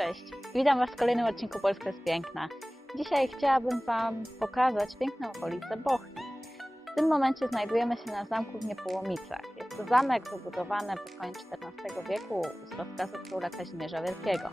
cześć. Witam Was w kolejnym odcinku Polska jest piękna. Dzisiaj chciałabym Wam pokazać piękne okolice Bochni. W tym momencie znajdujemy się na zamku w Niepołomicach. Jest to zamek wybudowany pod koniec XIV wieku z rozkazu króla Kazimierza Wielkiego.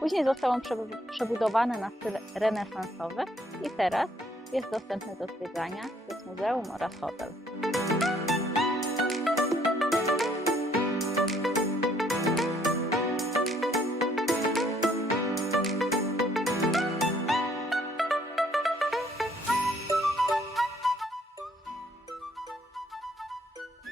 Później został on przebu- przebudowany na styl renesansowy i teraz jest dostępny do zwiedzania. Jest muzeum oraz hotel.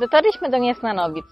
Dotarliśmy do Niesnanowic.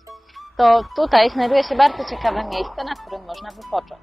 To tutaj znajduje się bardzo ciekawe miejsce, na którym można wypocząć.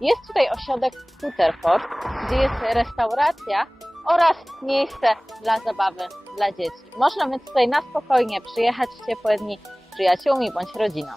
Jest tutaj ośrodek Scooterport, gdzie jest restauracja oraz miejsce dla zabawy dla dzieci. Można więc tutaj na spokojnie przyjechać w ciepłe dni z przyjaciółmi bądź rodziną.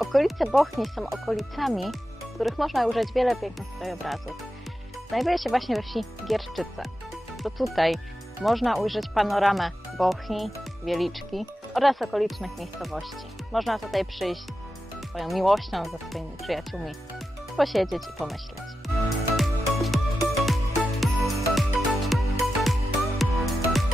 Okolice Bochni są okolicami, w których można ujrzeć wiele pięknych krajobrazów. Znajduje się właśnie we wsi Gierszczyce. To tutaj można ujrzeć panoramę Bochni, Wieliczki oraz okolicznych miejscowości. Można tutaj przyjść z swoją miłością, ze swoimi przyjaciółmi, posiedzieć i pomyśleć.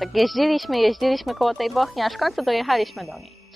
Tak jeździliśmy, jeździliśmy koło tej Bochni, aż w końcu dojechaliśmy do niej.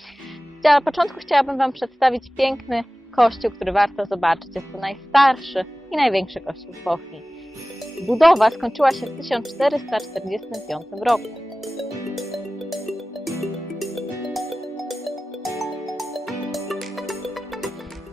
Na początku chciałabym Wam przedstawić piękny kościół, który warto zobaczyć. Jest to najstarszy i największy kościół w Bochni. Budowa skończyła się w 1445 roku.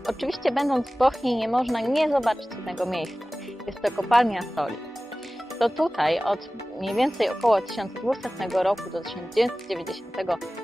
Oczywiście będąc w Bochni nie można nie zobaczyć jednego miejsca. Jest to kopalnia soli. To tutaj od mniej więcej około 1200 roku do 1990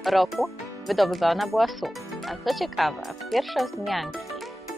roku wydobywana była sól. A co ciekawe, pierwsze wzmianki,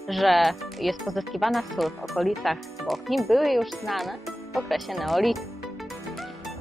że jest pozyskiwana sól w okolicach Bochni, były już znane w okresie neolitu.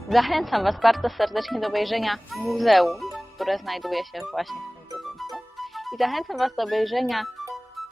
Zachęcam Was bardzo serdecznie do obejrzenia muzeum, które znajduje się właśnie w tym budynku. I zachęcam Was do obejrzenia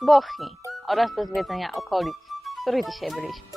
Bochni oraz do zwiedzenia okolic, w których dzisiaj byliśmy.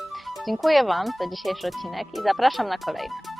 Dziękuję Wam za dzisiejszy odcinek i zapraszam na kolejne.